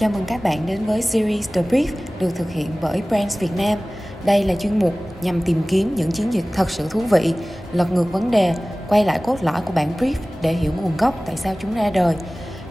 Chào mừng các bạn đến với series The Brief được thực hiện bởi Brands Việt Nam. Đây là chuyên mục nhằm tìm kiếm những chiến dịch thật sự thú vị, lật ngược vấn đề, quay lại cốt lõi của bản brief để hiểu nguồn gốc tại sao chúng ra đời.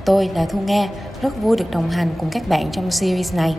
Tôi là Thu Nga, rất vui được đồng hành cùng các bạn trong series này.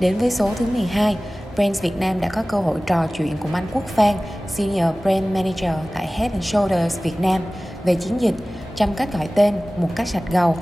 Đến với số thứ 12, Brands Việt Nam đã có cơ hội trò chuyện cùng anh Quốc Phan, Senior Brand Manager tại Head and Shoulders Việt Nam về chiến dịch chăm cách gọi tên một cách sạch gầu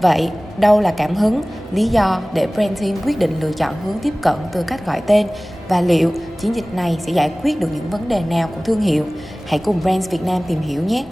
Vậy, đâu là cảm hứng, lý do để Brand Team quyết định lựa chọn hướng tiếp cận từ cách gọi tên và liệu chiến dịch này sẽ giải quyết được những vấn đề nào của thương hiệu? Hãy cùng Brands Việt Nam tìm hiểu nhé!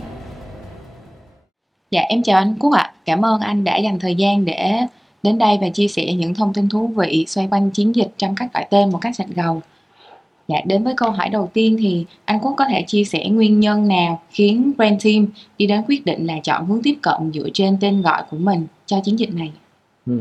Dạ, em chào anh Quốc ạ. Cảm ơn anh đã dành thời gian để đến đây và chia sẻ những thông tin thú vị xoay quanh chiến dịch trong cách gọi tên một cách sạch gầu. Dạ, đến với câu hỏi đầu tiên thì anh Quốc có thể chia sẻ nguyên nhân nào khiến Brand Team đi đến quyết định là chọn hướng tiếp cận dựa trên tên gọi của mình cho chiến dịch này? Ừ.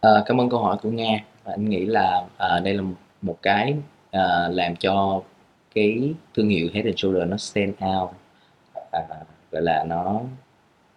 À, cảm ơn câu hỏi của Nga. Anh nghĩ là à, đây là một cái à, làm cho cái thương hiệu Head and Shoulder nó stand out, à, gọi là nó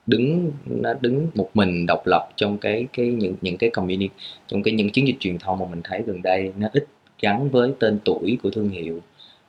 đứng nó đứng một mình độc lập trong cái cái những những cái community trong cái những chiến dịch truyền thông mà mình thấy gần đây nó ít gắn với tên tuổi của thương hiệu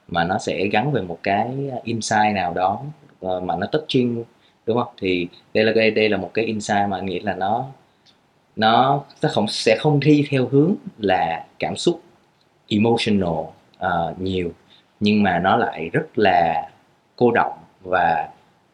mà nó sẽ gắn về một cái insight nào đó ờ, mà nó touching đúng không? Thì đây là đây đây là một cái insight mà anh nghĩ là nó nó sẽ không sẽ không đi theo hướng là cảm xúc emotional uh, nhiều nhưng mà nó lại rất là cô động và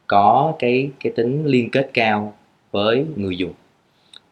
có cái cái tính liên kết cao với người dùng.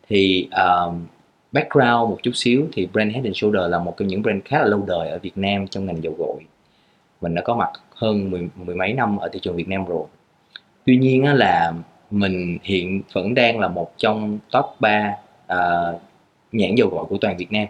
Thì um, background một chút xíu thì brand Head and Shoulder là một trong những brand khá là lâu đời ở Việt Nam trong ngành dầu gội. Mình đã có mặt hơn mười, mười mấy năm ở thị trường Việt Nam rồi. Tuy nhiên á, là mình hiện vẫn đang là một trong top 3 uh, à, nhãn dầu gội của toàn Việt Nam.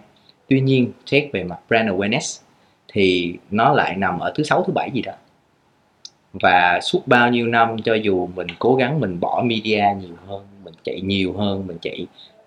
Tuy nhiên xét về mặt brand awareness thì nó lại nằm ở thứ sáu thứ bảy gì đó. Và suốt bao nhiêu năm cho dù mình cố gắng mình bỏ media nhiều hơn mình chạy nhiều hơn mình chạy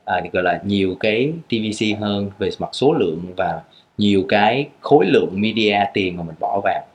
à, gọi là nhiều cái TVC hơn về mặt số lượng và nhiều cái khối lượng media tiền mà mình bỏ vào.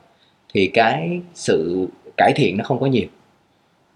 Thì cái sự cải thiện nó không có nhiều.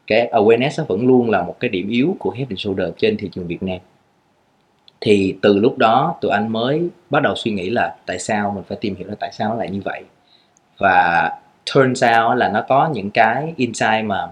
Cái awareness nó vẫn luôn là một cái điểm yếu của Head and Shoulder trên thị trường Việt Nam. Thì từ lúc đó tụi anh mới bắt đầu suy nghĩ là tại sao mình phải tìm hiểu là tại sao nó lại như vậy. Và turns out là nó có những cái insight mà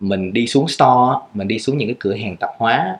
mình đi xuống store mình đi xuống những cái cửa hàng tạp hóa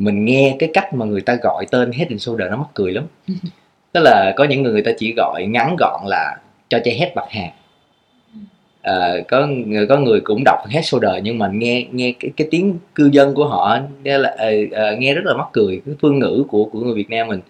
mình nghe cái cách mà người ta gọi tên Head and Shoulder nó mắc cười lắm. Tức là có những người người ta chỉ gọi ngắn gọn là cho chai head bạc hạt à, có người có người cũng đọc head shoulder nhưng mà nghe nghe cái, cái tiếng cư dân của họ nghe là uh, uh, nghe rất là mắc cười. Cái phương ngữ của của người Việt Nam mình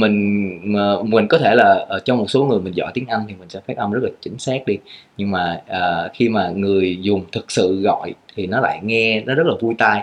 mình mà mình có thể là ở trong một số người mình giỏi tiếng Anh thì mình sẽ phát âm rất là chính xác đi. Nhưng mà uh, khi mà người dùng thực sự gọi thì nó lại nghe nó rất là vui tai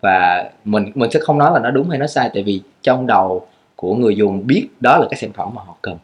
và mình mình sẽ không nói là nó đúng hay nó sai tại vì trong đầu của người dùng biết đó là cái sản phẩm mà họ cần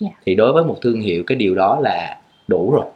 yeah. Dạ. thì đối với một thương hiệu cái điều đó là đủ rồi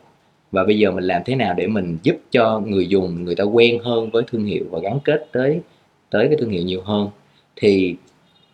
và bây giờ mình làm thế nào để mình giúp cho người dùng người ta quen hơn với thương hiệu và gắn kết tới tới cái thương hiệu nhiều hơn thì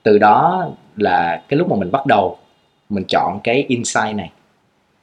từ đó là cái lúc mà mình bắt đầu mình chọn cái insight này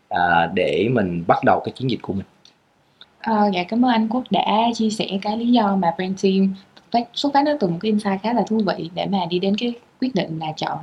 à, để mình bắt đầu cái chiến dịch của mình à, dạ cảm ơn anh Quốc đã chia sẻ cái lý do mà brand team xuất phát nó từ một cái insight khá là thú vị để mà đi đến cái quyết định là chọn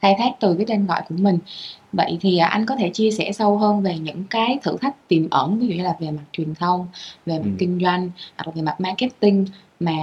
khai thác từ cái tên gọi của mình vậy thì à, anh có thể chia sẻ sâu hơn về những cái thử thách tiềm ẩn ví dụ như là về mặt truyền thông về mặt ừ. kinh doanh hoặc là về mặt marketing mà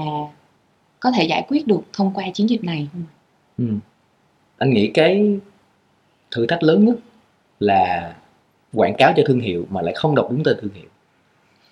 có thể giải quyết được thông qua chiến dịch này không ừ. anh nghĩ cái thử thách lớn nhất là quảng cáo cho thương hiệu mà lại không đọc đúng tên thương hiệu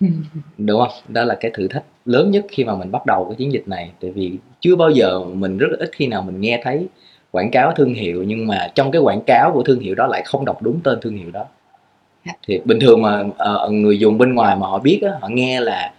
đúng không? Đó là cái thử thách lớn nhất khi mà mình bắt đầu cái chiến dịch này. Tại vì chưa bao giờ mình rất ít khi nào mình nghe thấy quảng cáo thương hiệu nhưng mà trong cái quảng cáo của thương hiệu đó lại không đọc đúng tên thương hiệu đó. Dạ. thì bình thường mà uh, người dùng bên ngoài mà họ biết á, họ nghe là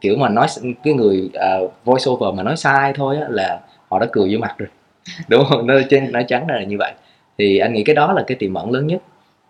kiểu mà nói cái người uh, voice over mà nói sai thôi á, là họ đã cười vô mặt rồi. Đúng không? Nó trên nó trắng ra là như vậy. Thì anh nghĩ cái đó là cái tiềm ẩn lớn nhất.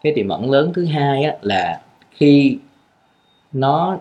Cái tiềm ẩn lớn thứ hai á, là khi nó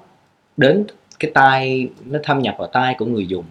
đến cái tai nó thâm nhập vào tai của người dùng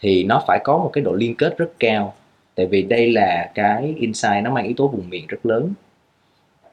thì nó phải có một cái độ liên kết rất cao. Tại vì đây là cái insight nó mang yếu tố vùng miền rất lớn.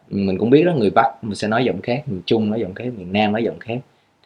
Mình cũng biết đó, người bắc mình sẽ nói giọng khác miền trung nói giọng khác miền nam nói giọng khác.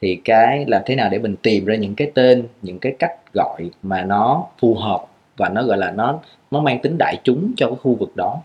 Thì cái làm thế nào để mình tìm ra những cái tên, những cái cách gọi mà nó phù hợp và nó gọi là nó nó mang tính đại chúng cho cái khu vực đó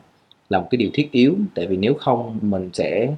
là một cái điều thiết yếu. Tại vì nếu không, mình sẽ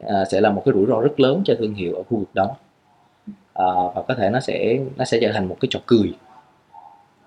à, sẽ là một cái rủi ro rất lớn cho thương hiệu ở khu vực đó. À, và có thể nó sẽ nó sẽ trở thành một cái trò cười.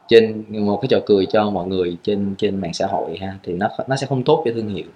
Trên một cái trò cười cho mọi người trên trên mạng xã hội ha thì nó nó sẽ không tốt cho thương hiệu.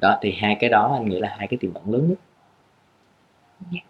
Đó thì hai cái đó anh nghĩ là hai cái tiềm ẩn lớn nhất. Dạ.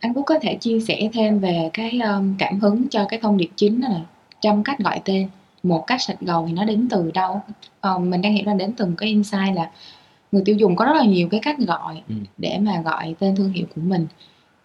Anh Phúc có thể chia sẻ thêm về cái um, cảm hứng cho cái thông điệp chính đó là trăm cách gọi tên. Một cách sạch gầu thì nó đến từ đâu? Um, mình đang hiểu là đến từ một cái insight là người tiêu dùng có rất là nhiều cái cách gọi Ừ. để mà gọi tên thương hiệu của mình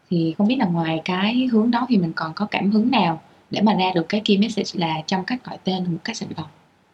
thì không biết là ngoài cái hướng đó thì mình còn có cảm hứng nào để mà ra được cái key message là trăm cách gọi tên một cách sạch gầu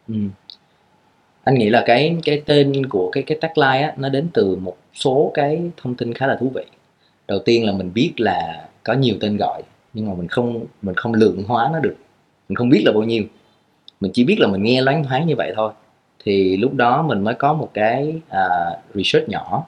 Ừ. Anh nghĩ là cái cái tên của cái cái tagline á nó đến từ một số cái thông tin khá là thú vị. Đầu tiên là mình biết là có nhiều tên gọi nhưng mà mình không mình không lượng hóa nó được. Mình không biết là bao nhiêu. Mình chỉ biết là mình nghe loáng thoáng như vậy thôi. Thì lúc đó mình mới có một cái à, research nhỏ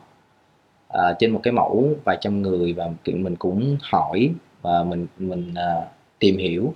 à, trên một cái mẫu vài trăm người và kiểu mình cũng hỏi và mình mình à, tìm hiểu.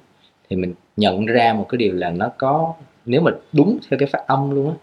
Thì mình nhận ra một cái điều là nó có nếu mà đúng theo cái phát âm luôn á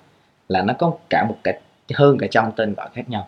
là nó có cả một cả hơn cả trăm tên gọi khác nhau.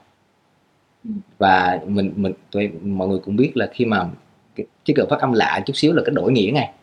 Ừ. và mình mình tụi mọi người cũng biết là khi mà cái, cần phát âm lạ chút xíu là cái đổi nghĩa ngay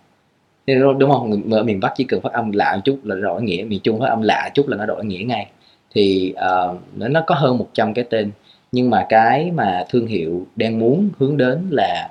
Thế đúng không? Người ở miền Bắc chỉ cần phát âm lạ một chút là đổi nghĩa miền Trung phát âm lạ chút là nó đổi nghĩa ngay. Thì uh, nó có hơn 100 cái tên. Nhưng mà cái mà thương hiệu đang muốn hướng đến là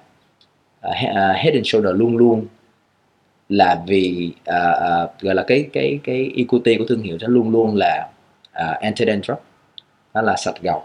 uh, Head and Shoulder luôn luôn là vì uh, uh, gọi là cái cái cái equity của thương hiệu nó luôn luôn là uh, anti-dandruff. Đó là sạch gầu.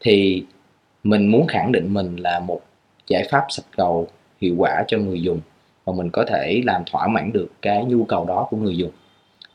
Thì mình muốn khẳng định mình là một giải pháp sạch gầu hiệu quả cho người dùng và mình có thể làm thỏa mãn được cái nhu cầu đó của người dùng.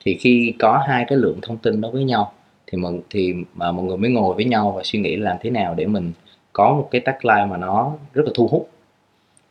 Thì khi có hai cái lượng thông tin đó với nhau thì mình thì mà mọi người mới ngồi với nhau và suy nghĩ làm thế nào để mình có một cái tagline mà nó rất là thu hút.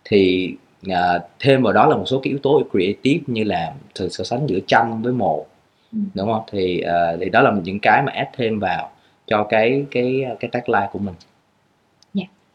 Thì à, thêm vào đó là một số cái yếu tố creative như là sự so sánh giữa trăm với một Ừ. đúng không? Thì à, thì đó là những cái mà add thêm vào cho cái cái cái tagline của mình.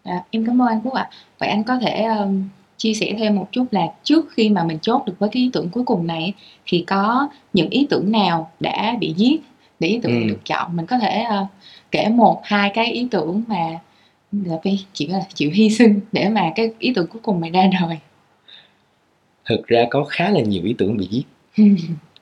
À, em cảm ơn anh Phúc ạ. Vậy anh có thể um, chia sẻ thêm một chút là trước khi mà mình chốt được với cái ý tưởng cuối cùng này thì có những ý tưởng nào đã bị giết để ý tưởng Ừ. được chọn. Mình có thể uh, kể một hai cái ý tưởng mà là phải chỉ là chịu hy sinh để mà cái ý tưởng cuối cùng này ra đời. thực ra có khá là nhiều ý tưởng bị giết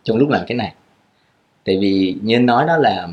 trong lúc làm cái này tại vì như anh nói đó là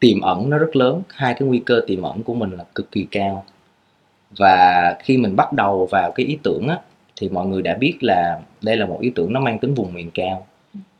tiềm ẩn nó rất lớn hai cái nguy cơ tiềm ẩn của mình là cực kỳ cao và khi mình bắt đầu vào cái ý tưởng á thì mọi người đã biết là đây là một ý tưởng nó mang tính vùng miền cao.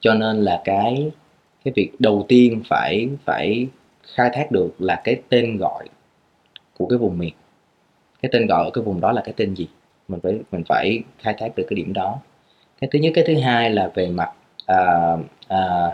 Cho nên là cái cái việc đầu tiên phải phải khai thác được là cái tên gọi của cái vùng miền. Cái tên gọi ở cái vùng đó là cái tên gì? Mình phải mình phải khai thác được cái điểm đó. Cái thứ nhất cái thứ hai là về mặt à, à,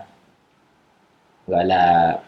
gọi là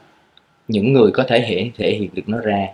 những người có thể hiện thể hiện được nó ra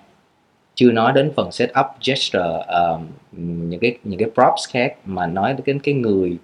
chưa nói đến phần setup gesture um, những cái những cái props khác mà nói đến cái người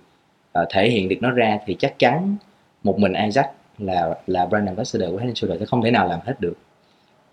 uh, thể hiện được nó ra thì chắc chắn một mình Isaac là là brand ambassador của Head Shoulders sẽ không thể nào làm hết được.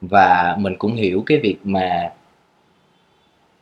Và mình cũng hiểu cái việc mà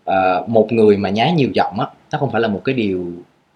uh, một người mà nhái nhiều giọng á nó không phải là một cái điều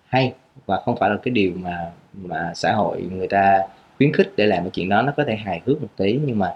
hay và không phải là cái điều mà mà xã hội người ta khuyến khích để làm cái chuyện đó. Nó có thể hài hước một tí nhưng mà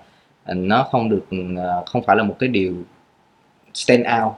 nó không được không phải là một cái điều stand out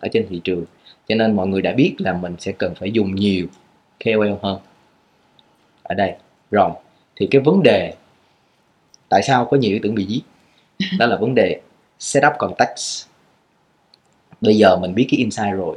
ở trên thị trường. Cho nên mọi người đã biết là mình sẽ cần phải dùng nhiều KOL hơn. Ở đây rồi thì cái vấn đề tại sao có nhiều ý tưởng bị giết đó là vấn đề setup context. Bây giờ mình biết cái insight rồi.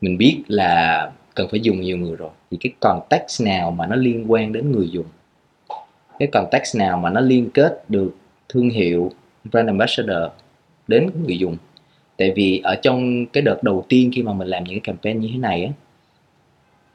Mình biết là cần phải dùng nhiều người rồi. Thì cái context nào mà nó liên quan đến người dùng? Cái context nào mà nó liên kết được thương hiệu brand ambassador đến người dùng tại vì ở trong cái đợt đầu tiên khi mà mình làm những cái campaign như thế này á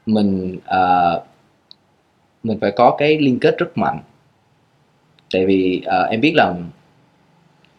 mình uh, mình phải có cái liên kết rất mạnh. Tại vì uh, em biết là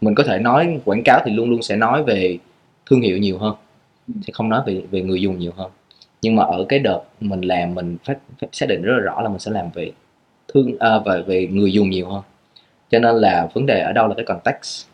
mình có thể nói quảng cáo thì luôn luôn sẽ nói về thương hiệu nhiều hơn sẽ không nói về về người dùng nhiều hơn. Nhưng mà ở cái đợt mình làm mình phát, phát xác định rất là rõ là mình sẽ làm về thương uh, về về người dùng nhiều hơn. Cho nên là vấn đề ở đâu là cái context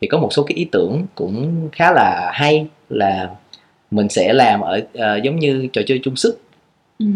thì có một số cái ý tưởng cũng khá là hay là mình sẽ làm ở uh, giống như trò chơi chung sức ừ.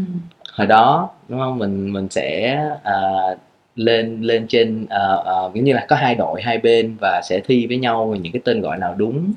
hồi đó đúng không mình mình sẽ uh, lên lên trên uh, uh, như là có hai đội hai bên và sẽ thi với nhau những cái tên gọi nào đúng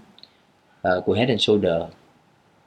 uh, của Head and Shoulder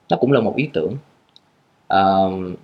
nó cũng là một ý tưởng uh,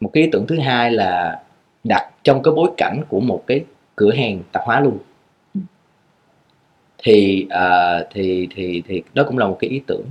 một cái ý tưởng thứ hai là đặt trong cái bối cảnh của một cái cửa hàng tạp hóa luôn. Thì uh, thì thì thì đó cũng là một cái ý tưởng.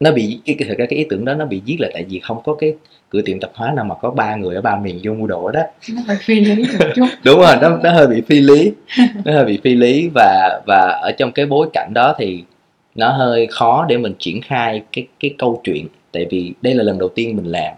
Nó bị cái thực ra cái ý tưởng đó nó bị giết là tại vì không có cái cửa tiệm tạp hóa nào mà có ba người ở ba miền vô mua đồ đó. Nó hơi phi lý một chút. Đúng rồi nó nó hơi bị phi lý. Nó hơi bị phi lý và và ở trong cái bối cảnh đó thì nó hơi khó để mình triển khai cái cái câu chuyện. Tại vì đây là lần đầu tiên mình làm.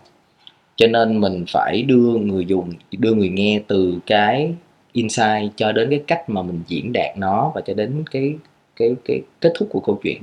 Cho nên mình phải đưa người dùng đưa người nghe từ cái insight cho đến cái cách mà mình diễn đạt nó và cho đến cái cái cái kết thúc của câu chuyện.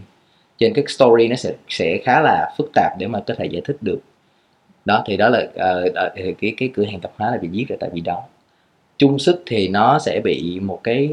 Trên cái story nó sẽ sẽ khá là phức tạp để mà có thể giải thích được. Đó thì đó là uh, cái cái cửa hàng tạp hóa là bị giết là tại vì đó. Chung sức thì nó sẽ bị một cái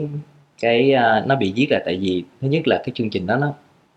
cái uh, nó bị giết là tại vì thứ nhất là cái chương trình đó nó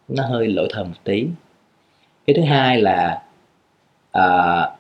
nó hơi lỗi thời một tí. Cái thứ hai là uh,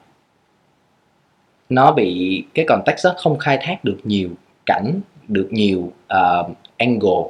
nó bị cái context đó không khai thác được nhiều cảnh được nhiều uh, angle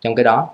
trong cái đó.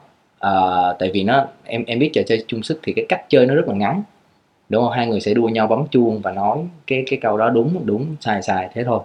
Uh, tại vì nó em em biết trò chơi chung sức thì cái cách chơi nó rất là ngắn. Đúng không? Hai người sẽ đua nhau bấm chuông và nói cái cái câu đó đúng đúng sai sai thế thôi.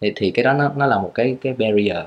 Thì, thì cái đó nó nó là một cái cái barrier.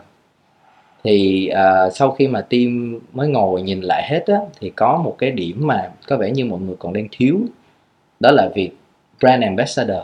Thì uh, sau khi mà team mới ngồi nhìn lại hết á thì có một cái điểm mà có vẻ như mọi người còn đang thiếu. Đó là việc brand ambassador.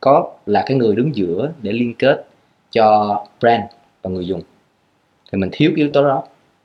Có là cái người đứng giữa để liên kết cho brand và người dùng. Thì mình thiếu yếu tố đó.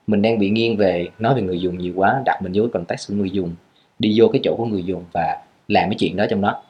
Mình đang bị nghiêng về nói về người dùng nhiều quá, đặt mình vô cái context của người dùng, đi vô cái chỗ của người dùng và làm cái chuyện đó trong đó.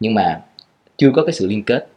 Nhưng mà chưa có cái sự liên kết.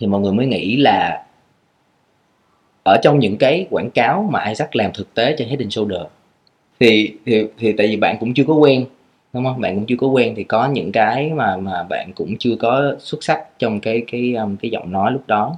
Thì mọi người mới nghĩ là ở trong những cái quảng cáo mà Isaac làm thực tế cho Head Shoulder, thì thì thì tại vì bạn cũng chưa có quen, đúng không? Bạn cũng chưa có quen thì có những cái mà mà bạn cũng chưa có xuất sắc trong cái cái um, cái giọng nói lúc đó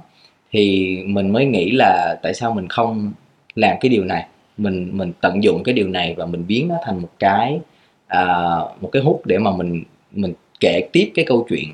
thì mình mới nghĩ là tại sao mình không làm cái điều này? Mình mình tận dụng cái điều này và mình biến nó thành một cái uh, một cái hút để mà mình mình kể tiếp cái câu chuyện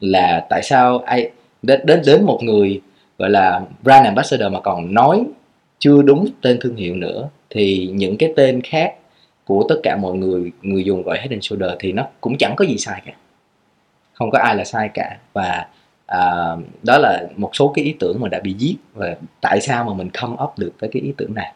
là tại sao ai đến đến đến một người gọi là brand ambassador mà còn nói chưa đúng tên thương hiệu nữa thì những cái tên khác của tất cả mọi người người dùng gọi Head and Shoulder thì nó cũng chẳng có gì sai cả. Không có ai là sai cả và à, đó là một số cái ý tưởng mà đã bị giết và tại sao mà mình come up được với cái ý tưởng này?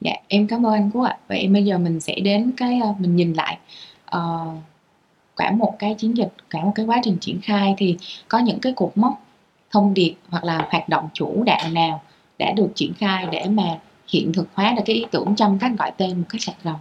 Dạ em cảm ơn anh Quốc ạ. Vậy bây giờ mình sẽ đến cái uh, mình nhìn lại uh, cả một cái chiến dịch cả một cái quá trình triển khai thì có những cái cột mốc thông điệp hoặc là hoạt động chủ đạo nào đã được triển khai để mà hiện thực hóa được cái ý tưởng trong cách gọi tên một cách sạch ròng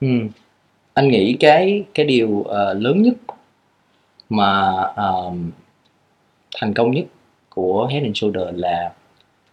ừ. anh nghĩ cái cái điều uh, lớn nhất mà uh, thành công nhất của Head and Shoulder là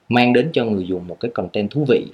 mang đến cho người dùng một cái content thú vị.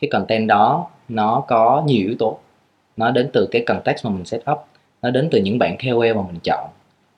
Cái content đó nó có nhiều yếu tố. Nó đến từ cái context mà mình set up nó đến từ những bạn KOL mà mình chọn.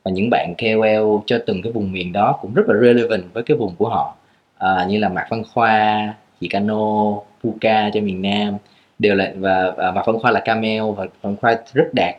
Và những bạn KOL cho từng cái vùng miền đó cũng rất là relevant với cái vùng của họ. À, như là Mạc Văn Khoa, chị Cano, Puka cho miền Nam đều là và, và Mạc Văn Khoa là Camel và Văn Khoa rất đạt.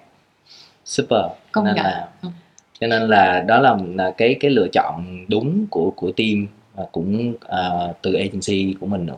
Super. Công nên là cho nên là đó là, là cái cái lựa chọn đúng của của team và cũng uh, từ agency của mình nữa.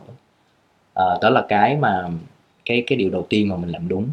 Uh, đó là cái mà cái cái điều đầu tiên mà mình làm đúng.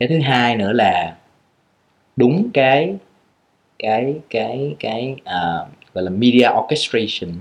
Cái thứ hai nữa là đúng cái cái cái cái uh, gọi là media orchestration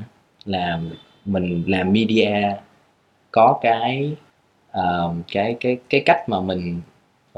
là mình làm media có cái uh, cái cái cái cách mà mình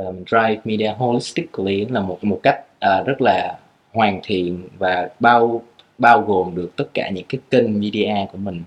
uh, drive media holistically là một một cách uh, rất là hoàn thiện và bao bao gồm được tất cả những cái kênh media của mình.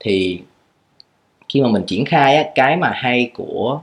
Thì khi mà mình triển khai á, cái mà hay của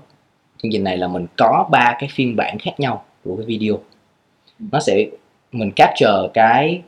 chương trình này là mình có ba cái phiên bản khác nhau của cái video. Nó sẽ mình capture cái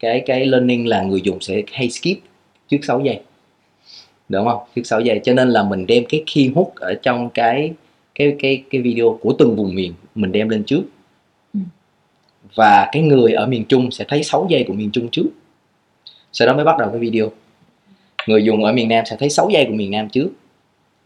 cái cái learning là người dùng sẽ hay skip trước 6 giây. Đúng không? Trước 6 giây. Cho nên là mình đem cái key hook ở trong cái cái cái cái video của từng vùng miền mình đem lên trước và cái người ở miền Trung sẽ thấy 6 giây của miền Trung trước. Sau đó mới bắt đầu cái video. Người dùng ở miền Nam sẽ thấy 6 giây của miền Nam trước.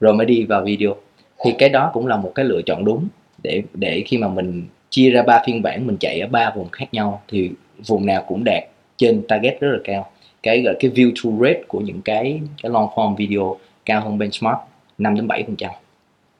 Rồi mới đi vào video. Thì cái đó cũng là một cái lựa chọn đúng để để khi mà mình chia ra ba phiên bản, mình chạy ở ba vùng khác nhau thì vùng nào cũng đạt trên target rất là cao. Cái gọi cái view to rate của những cái cái long form video cao hơn benchmark 5 đến 7 phần trăm.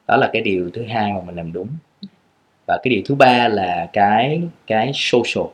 Đó là cái điều thứ hai mà mình làm đúng và cái điều thứ ba là cái cái social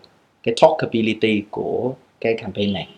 cái talkability của cái campaign này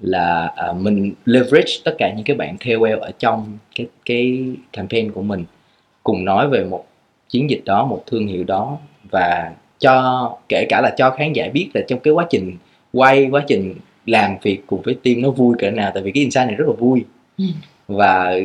là uh, mình leverage tất cả những cái bạn KOL ở trong cái cái campaign của mình cùng nói về một chiến dịch đó một thương hiệu đó và cho kể cả là cho khán giả biết là trong cái quá trình quay quá trình làm việc cùng với team nó vui cỡ nào tại vì cái insight này rất là vui ừ. và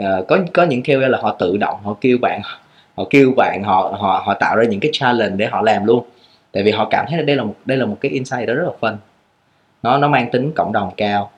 uh, có có những KOL là họ tự động họ kêu bạn họ kêu bạn họ họ họ tạo ra những cái challenge để họ làm luôn. Tại vì họ cảm thấy là đây là một đây là một cái insight đó rất là fun. Nó nó mang tính cộng đồng cao.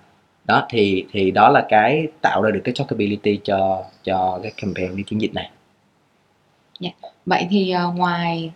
Đó thì thì đó là cái tạo ra được cái talkability cho cho cái campaign cái chiến dịch này. Yeah. Vậy thì uh, ngoài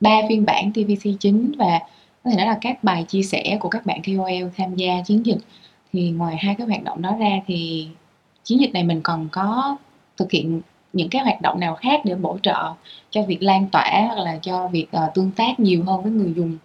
ba phiên bản TVC chính và có thể nói là các bài chia sẻ của các bạn KOL tham gia chiến dịch thì ngoài hai cái hoạt động đó ra thì chiến dịch này mình còn có thực hiện những cái hoạt động nào khác để bổ trợ cho việc lan tỏa hoặc là cho việc uh, tương tác nhiều hơn với người dùng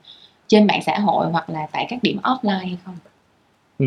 trên mạng xã hội hoặc là tại các điểm offline hay không? Ừ.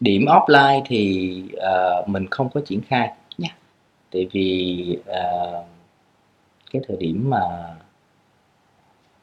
Điểm offline thì uh, mình không có triển khai. Yeah. Dạ. Tại vì uh, cái thời điểm mà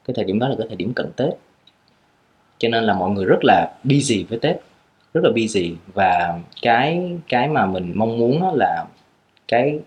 cái thời điểm đó là cái thời điểm cận Tết cho nên là mọi người rất là busy với Tết rất là busy và cái cái mà mình mong muốn là cái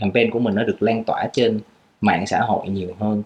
campaign của mình nó được lan tỏa trên mạng xã hội nhiều hơn.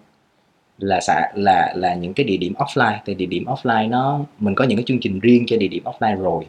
Là xã là là những cái địa điểm offline. Thì địa điểm offline nó mình có những cái chương trình riêng cho địa điểm offline rồi.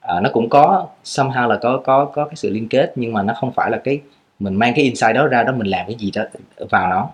À, nó cũng có somehow là có có có cái sự liên kết nhưng mà nó không phải là cái mình mang cái insight đó ra đó mình làm cái gì đó vào nó.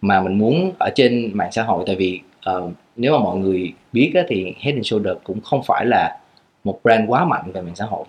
Mà mình muốn ở trên mạng xã hội tại vì uh, nếu mà mọi người biết á, thì Head and Shoulder cũng không phải là một brand quá mạnh về mạng xã hội.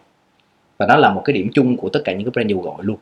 Và đó là một cái điểm chung của tất cả những cái brand dầu gội luôn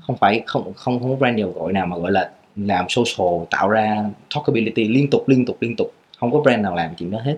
không phải không không không có brand dầu gội nào mà gọi là làm social tạo ra talkability liên tục liên tục liên tục. Không có brand nào làm chuyện đó hết.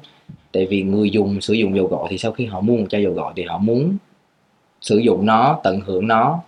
Tại vì người dùng sử dụng dầu gội thì sau khi họ mua một chai dầu gội thì họ muốn sử dụng nó tận hưởng nó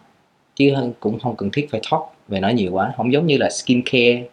chứ cũng không cần thiết phải talk về nó nhiều quá. Không giống như là skin care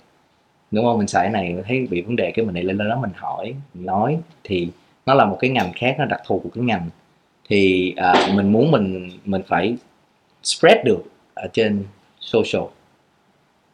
đúng không? Mình xài cái này thấy bị vấn đề cái mình lại lên đó mình hỏi mình nói. Thì nó là một cái ngành khác nó đặc thù của cái ngành. Thì à, mình muốn mình mình phải spread được ở trên social.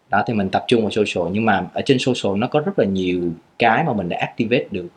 Đó thì mình tập trung vào social. Nhưng mà ở trên social nó có rất là nhiều cái mà mình đã activate được.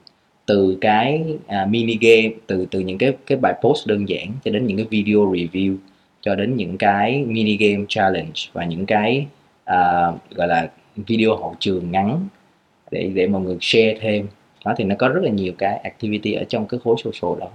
Từ cái à, mini game từ từ những cái cái bài post đơn giản cho đến những cái video review cho đến những cái mini game challenge và những cái à, gọi là video hậu trường ngắn để để mọi người share thêm. Đó thì nó có rất là nhiều cái activity ở trong cái khối social đó.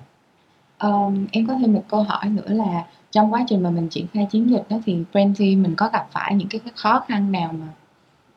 Um, em có thêm một câu hỏi nữa là trong quá trình mà mình triển khai chiến dịch đó thì Prenty mình có gặp phải những cái, khó khăn nào mà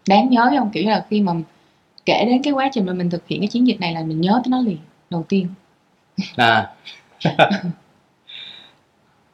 đáng nhớ không? Kiểu là khi mà kể đến cái quá trình mà mình thực hiện cái chiến dịch này là mình nhớ tới nó liền đầu tiên. À.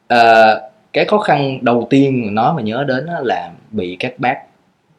À, cái khó khăn đầu tiên nó mà nhớ đến là bị các bác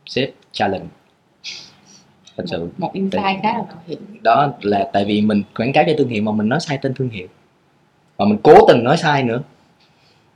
xếp challenge. Thật sự. Một, một insight khá là bảo hiểm đó là tại vì mình quảng cáo cho thương hiệu mà mình nói sai tên thương hiệu. Mà mình cố tình nói sai nữa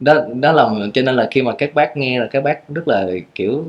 đó đó là cho nên là khi mà các bác nghe là các bác rất là kiểu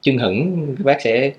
chưng hửng các bác sẽ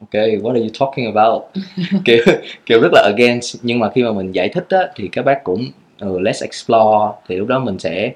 ok what are you talking about? Kiểu kiểu rất là against. Nhưng mà khi mà mình giải thích á thì các bác cũng uh, let's explore. Thì lúc đó mình sẽ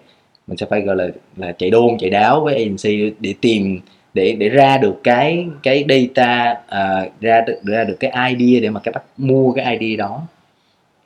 mình sẽ phải gọi là là chạy đôn chạy đáo với agency để tìm để để ra được cái cái data uh, ra được ra được cái idea để mà các bác mua cái ID đó.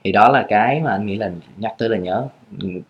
Thì đó là cái mà anh nghĩ là nhắc tới là nhớ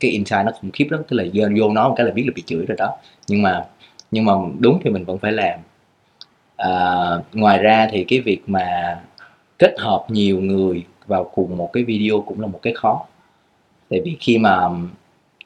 cái insight nó khủng khiếp lắm tức là vô, vô nó một cái là biết là bị chửi rồi đó. Nhưng mà nhưng mà đúng thì mình vẫn phải làm. À, ngoài ra thì cái việc mà kết hợp nhiều người vào cùng một cái video cũng là một cái khó. Tại vì khi mà um,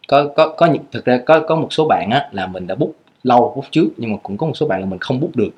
có có có thực ra có có một số bạn á là mình đã book lâu book trước nhưng mà cũng có một số bạn là mình không book được.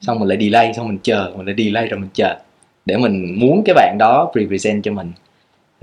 Xong mình lại delay xong mình chờ mình lại delay rồi mình chờ. Để mình muốn cái bạn đó represent cho mình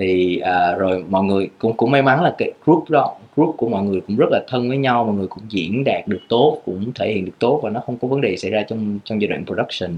thì uh, rồi mọi người cũng cũng may mắn là cái group đó group của mọi người cũng rất là thân với nhau mọi người cũng diễn đạt được tốt cũng thể hiện được tốt và nó không có vấn đề xảy ra trong trong giai đoạn production.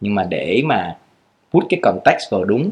Nhưng mà để mà put cái context vào đúng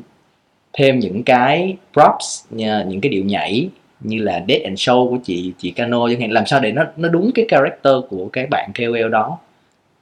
thêm những cái props những cái điệu nhảy như là Dead and Show của chị chị Cano chẳng hạn làm sao để nó nó đúng cái character của cái bạn KOL đó.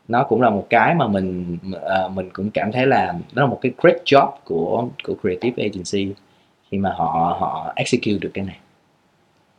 Nó cũng là một cái mà mình uh, mình cũng cảm thấy là đó là một cái great job của của creative agency khi mà họ họ execute được cái này.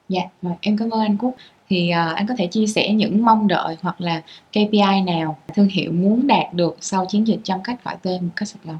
Dạ, rồi em cảm ơn anh Quốc. Thì uh, anh có thể chia sẻ những mong đợi hoặc là KPI nào thương hiệu muốn đạt được sau chiến dịch trong cách gọi tên một cách sạch lòng?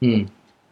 Ừ.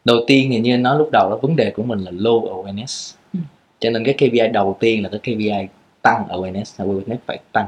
Đầu tiên thì như anh nói lúc đầu đó vấn đề của mình là low awareness. Ừ. Cho nên cái KPI đầu tiên là cái KPI tăng awareness, awareness phải tăng.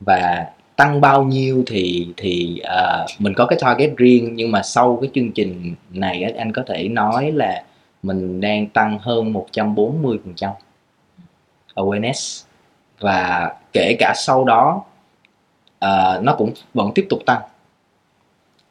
Và tăng bao nhiêu thì thì uh, mình có cái target riêng nhưng mà sau cái chương trình này anh có thể nói là mình đang tăng hơn 140% awareness. Và kể cả sau đó uh, nó cũng vẫn tiếp tục tăng.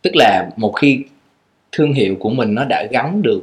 Tức là một khi thương hiệu của mình nó đã gắn được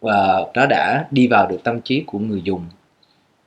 và uh, nó đã đi vào được tâm trí của người dùng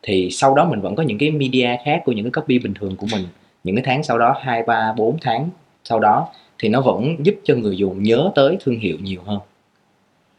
thì sau đó mình vẫn có những cái media khác của những cái copy bình thường của mình. Những cái tháng sau đó hai ba bốn tháng sau đó thì nó vẫn giúp cho người dùng nhớ tới thương hiệu nhiều hơn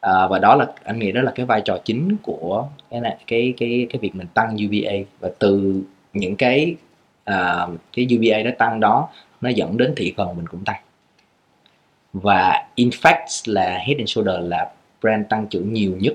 à, và đó là anh nghĩ đó là cái vai trò chính của cái này cái cái cái việc mình tăng UVA và từ những cái à, cái UVA nó tăng đó nó dẫn đến thị phần mình cũng tăng. Và in fact là Head and Shoulder là brand tăng trưởng nhiều nhất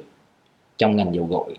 trong ngành dầu gội.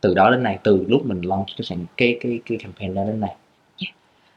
Từ đó đến nay từ lúc mình launch cái cái cái, cái campaign đó đến nay.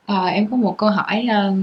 À, em có một câu hỏi uh,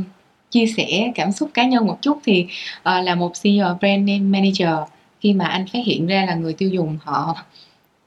chia sẻ cảm xúc cá nhân một chút thì uh, là một CEO brand name manager khi mà anh phát hiện ra là người tiêu dùng họ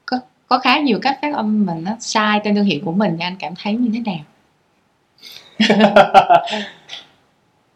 có có khá nhiều cách phát âm mà nó sai tên thương hiệu của mình thì anh cảm thấy như thế nào?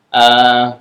à,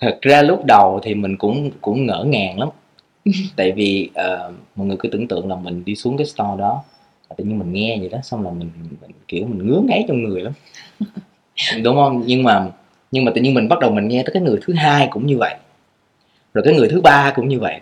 thật ra lúc đầu thì mình cũng cũng ngỡ ngàng lắm. Tại vì uh, mọi người cứ tưởng tượng là mình đi xuống cái store đó tự nhiên mình nghe vậy đó xong là mình, mình kiểu mình ngứa ngáy trong người lắm. Đúng không? Nhưng mà nhưng mà tự nhiên mình bắt đầu mình nghe tới cái người thứ hai cũng như vậy rồi cái người thứ ba cũng như vậy.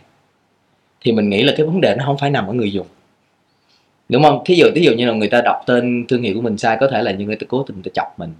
Thì mình nghĩ là cái vấn đề nó không phải nằm ở người dùng. Đúng không? Thí dụ thí dụ như là người ta đọc tên thương hiệu của mình sai, có thể là như người ta cố tình ta chọc mình.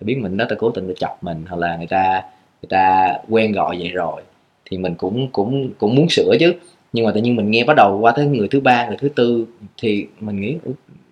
Biết mình đó, ta cố tình ta chọc mình, hoặc là người ta người ta quen gọi vậy rồi, thì mình cũng cũng cũng muốn sửa chứ. Nhưng mà tự nhiên mình nghe bắt đầu qua tới người thứ ba, người thứ tư, thì mình nghĩ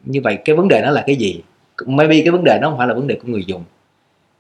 như vậy cái vấn đề nó là cái gì? Maybe cái vấn đề nó không phải là vấn đề của người dùng.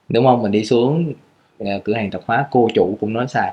Đúng không? Mình đi xuống ờ, cửa hàng tạp hóa, cô chủ cũng nói sai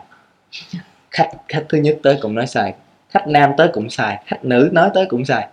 khách khách thứ nhất tới cũng nói xài, khách nam tới cũng xài, khách nữ nói tới cũng xài.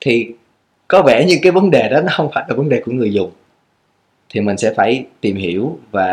thì có vẻ như cái vấn đề đó nó không phải là vấn đề của người dùng. Thì mình sẽ phải tìm hiểu và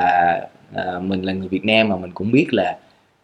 à, mình là người Việt Nam mà mình cũng biết là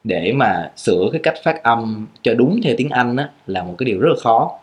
để mà sửa cái cách phát âm cho đúng theo tiếng Anh á, là một cái điều rất là khó.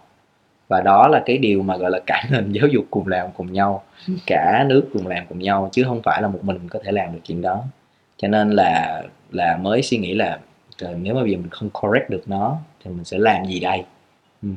Và đó là cái điều mà gọi là cả nền giáo dục cùng làm cùng nhau cả nước cùng làm cùng nhau chứ không phải là một mình có thể làm được chuyện đó cho nên là là mới suy nghĩ là nếu mà bây giờ mình không correct được nó thì mình sẽ làm gì đây ừ.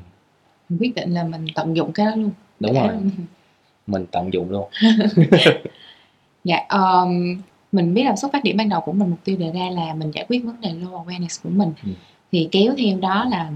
mình quyết định là mình tận dụng cái đó luôn đúng rồi mình tận dụng luôn dạ um, mình biết là xuất phát điểm ban đầu của mình mục tiêu đề ra là mình giải quyết vấn đề low awareness của mình ừ. thì kéo theo đó là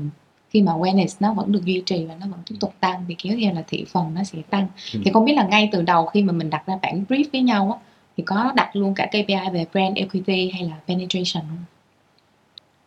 khi mà awareness nó vẫn được duy trì và nó vẫn tiếp tục tăng thì kéo theo là thị phần nó sẽ tăng ừ. thì không biết là ngay từ đầu khi mà mình đặt ra bản brief với nhau á thì có đặt luôn cả KPI về brand equity hay là penetration không?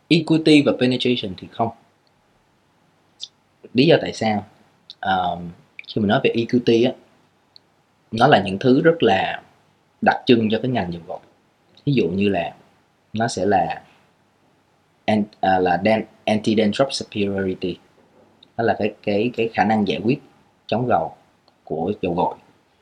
Equity và penetration thì không. Lý do tại sao? Um, khi mình nói về equity á, nó là những thứ rất là đặc trưng cho cái ngành dầu gội ví dụ như là nó sẽ là à, là anti dandruff superiority đó là cái cái cái khả năng giải quyết chống gầu của dầu gội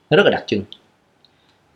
nó rất là đặc trưng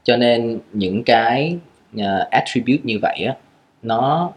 cho nên những cái uh, attribute như vậy á nó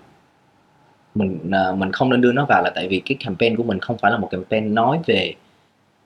mình uh, mình không nên đưa nó vào là tại vì cái campaign của mình không phải là một campaign nói về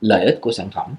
lợi ích của sản phẩm.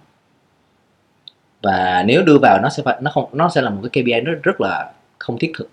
Và nếu đưa vào nó sẽ phải nó không nó sẽ là một cái KPI rất rất là không thiết thực.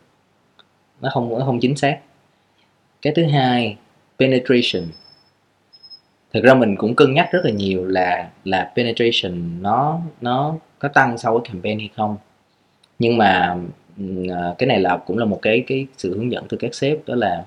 Nó không nó không chính xác. Cái thứ hai penetration. Thực ra mình cũng cân nhắc rất là nhiều là là penetration nó nó có tăng sau cái campaign hay không nhưng mà à, cái này là cũng là một cái cái sự hướng dẫn từ các sếp đó là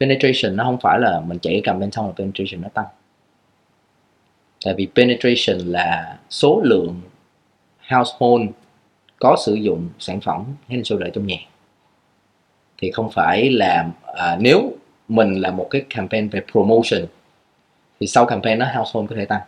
penetration nó không phải là mình chạy cái campaign xong là penetration nó tăng. Tại vì penetration là số lượng household có sử dụng sản phẩm Head and Shoulder trong nhà. Thì không phải là à, nếu mình là một cái campaign về promotion thì sau campaign đó household có thể tăng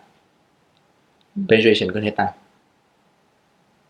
penetration có thể tăng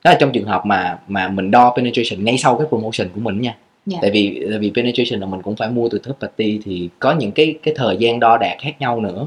đó là trong trường hợp mà mà mình đo penetration ngay sau cái promotion của mình nha. Dạ. tại vì tại vì penetration là mình cũng phải mua từ third party thì có những cái cái thời gian đo đạc khác nhau nữa.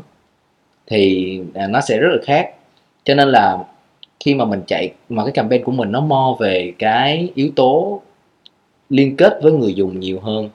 Thì à, nó sẽ rất là khác. Cho nên là khi mà mình chạy mà cái campaign của mình nó mo về cái yếu tố liên kết với người dùng nhiều hơn.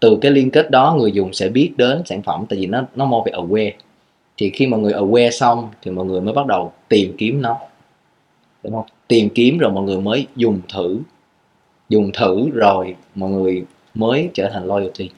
Từ cái liên kết đó người dùng sẽ biết đến sản phẩm tại vì nó nó mo về aware. Thì khi mà người aware xong thì mọi người mới bắt đầu tìm kiếm nó. Đúng không tìm kiếm rồi mọi người mới dùng thử dùng thử rồi mọi người mới trở thành loyalty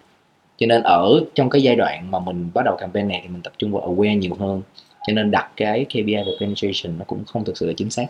cho nên ở trong cái giai đoạn mà mình bắt đầu campaign này thì mình tập trung vào aware nhiều hơn cho nên đặt cái KPI về penetration nó cũng không thực sự là chính xác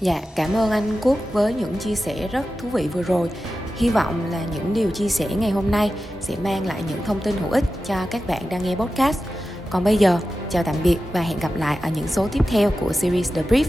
Dạ, cảm ơn anh Quốc với những chia sẻ rất thú vị vừa rồi. Hy vọng là những điều chia sẻ ngày hôm nay sẽ mang lại những thông tin hữu ích cho các bạn đang nghe podcast. Còn bây giờ, chào tạm biệt và hẹn gặp lại ở những số tiếp theo của series The Brief.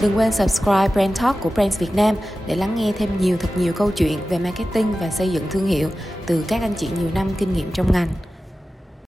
Đừng quên subscribe Brand Talk của Brands Việt Nam để lắng nghe thêm nhiều thật nhiều câu chuyện về marketing và xây dựng thương hiệu từ các anh chị nhiều năm kinh nghiệm trong ngành.